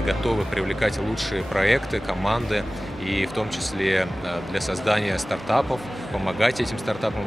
готовы привлекать лучшие проекты, команды и в том числе для создания стартапов, помогать этим стартапам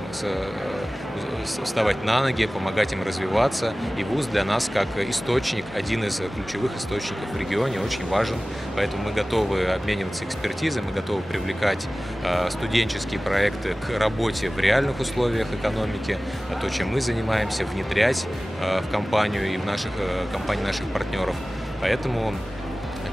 вставать на ноги, помогать им развиваться. И ВУЗ для нас как источник, один из ключевых источников в регионе, очень важен. Поэтому мы готовы обмениваться экспертизой, мы готовы привлекать э, студенческие проекты к работе в реальных условиях экономики, то, чем мы занимаемся, внедрять э, в компанию и в наших э, компании наших партнеров. Поэтому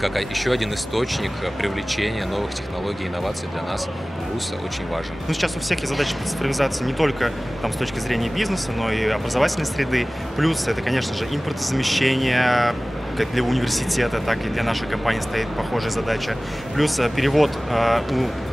как еще один источник привлечения новых технологий и инноваций для нас ВУЗ очень важен. Ну, сейчас у всех есть задача цифровизации не только там, с точки зрения бизнеса, но и образовательной среды. Плюс это, конечно же, импортозамещение, как для университета, так и для нашей компании стоит похожая задача. Плюс э, перевод э, у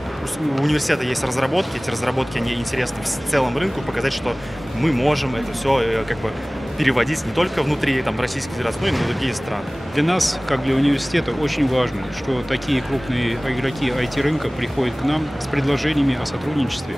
университета есть разработки, эти разработки, они интересны в целом рынку, показать, что мы можем это все э, как бы переводить не только внутри там, Российской Федерации, но и на другие страны. Для нас, как для университета, очень важно, что такие крупные игроки IT-рынка приходят к нам с предложениями о сотрудничестве,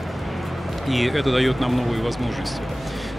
и это дает нам новые возможности.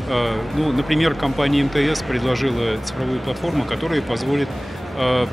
А, ну, например, компания МТС предложила цифровую платформу, которая позволит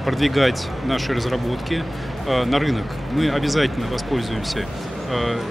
продвигать наши разработки а, на рынок. Мы обязательно воспользуемся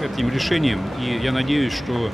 этим решением, и я надеюсь, что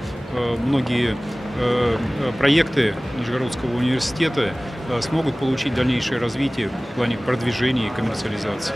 многие Э, проекты Нижегородского университета э, смогут получить дальнейшее развитие в плане продвижения и коммерциализации.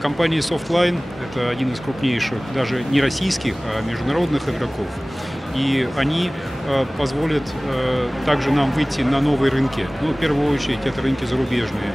Компания Softline – это один из крупнейших, даже не российских, а международных игроков. И они э, позволят также нам выйти на новые рынки. Ну, в первую очередь, это рынки зарубежные.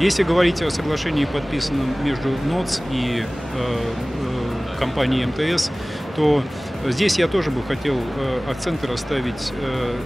Если говорить о соглашении, подписанном между НОЦ и компанией МТС, то Здесь я тоже бы хотел э, акценты расставить э,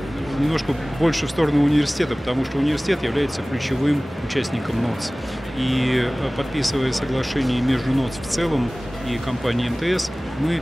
немножко больше в сторону университета, потому что университет является ключевым участником НОЦ. И э, подписывая соглашение между НОЦ в целом и компанией МТС, мы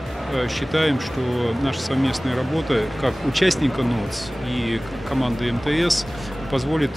считаем, что наша совместная работа как участника НОЦ и команды МТС позволит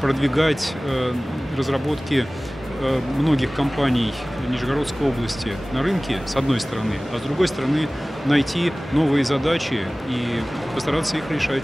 продвигать разработки Э, многих компаний Нижегородской области на рынке, с одной стороны, а с другой стороны найти новые задачи и постараться их решать.